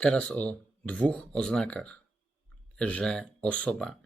Teraz o dwóch oznakach, że osoba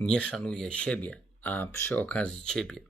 nie szanuje siebie, a przy okazji ciebie.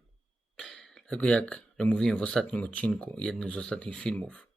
Dlatego jak mówiłem w ostatnim odcinku, jednym z ostatnich filmów,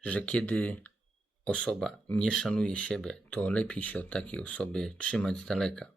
że kiedy osoba nie szanuje siebie, to lepiej się od takiej osoby trzymać z daleka,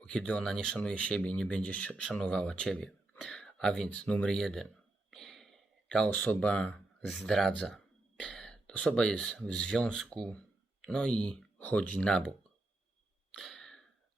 bo kiedy ona nie szanuje siebie, nie będzie sz- szanowała ciebie. A więc numer jeden, ta osoba zdradza. Ta osoba jest w związku, no i chodzi na bok.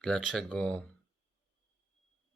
Dlaczego?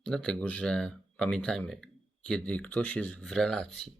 Dlatego, że pamiętajmy, kiedy ktoś jest w relacji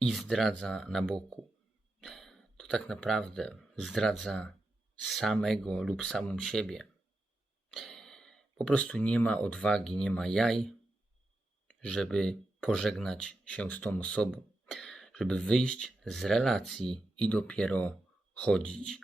i zdradza na boku, to tak naprawdę zdradza samego lub samą siebie. Po prostu nie ma odwagi, nie ma jaj, żeby pożegnać się z tą osobą, żeby wyjść z relacji i dopiero chodzić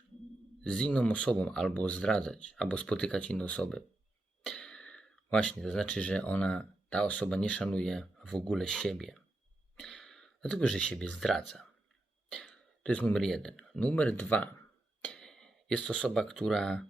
z inną osobą, albo zdradzać, albo spotykać inne osoby. Właśnie, to znaczy, że ona, ta osoba nie szanuje w ogóle siebie, dlatego że siebie zdradza. To jest numer jeden. Numer dwa. Jest osoba, która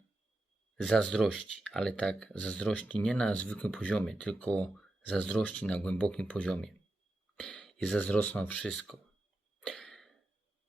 zazdrości, ale tak zazdrości nie na zwykłym poziomie, tylko zazdrości na głębokim poziomie. Jest zazdrosna o wszystko.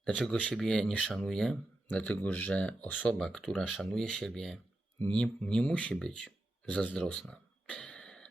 Dlaczego siebie nie szanuje? Dlatego, że osoba, która szanuje siebie, nie, nie musi być zazdrosna.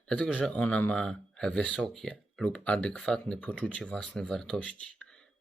Dlatego, że ona ma wysokie lub adekwatne poczucie własnej wartości,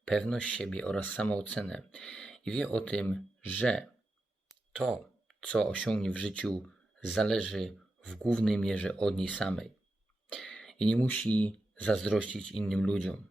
pewność siebie oraz samoocenę i wie o tym, że to, co osiągnie w życiu, zależy w głównej mierze od niej samej. I nie musi zazdrościć innym ludziom.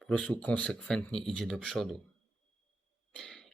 Po prostu konsekwentnie idzie do przodu.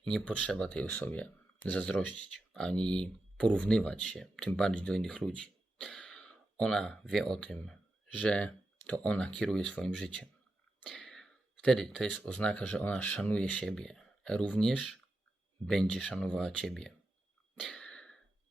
Nie potrzeba tej osobie zazdrościć ani porównywać się, tym bardziej do innych ludzi. Ona wie o tym, że to ona kieruje swoim życiem. Wtedy to jest oznaka, że ona szanuje siebie, również będzie szanowała ciebie.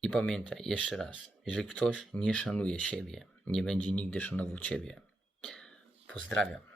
I pamiętaj jeszcze raz, jeżeli ktoś nie szanuje siebie, nie będzie nigdy szanował ciebie. Pozdrawiam.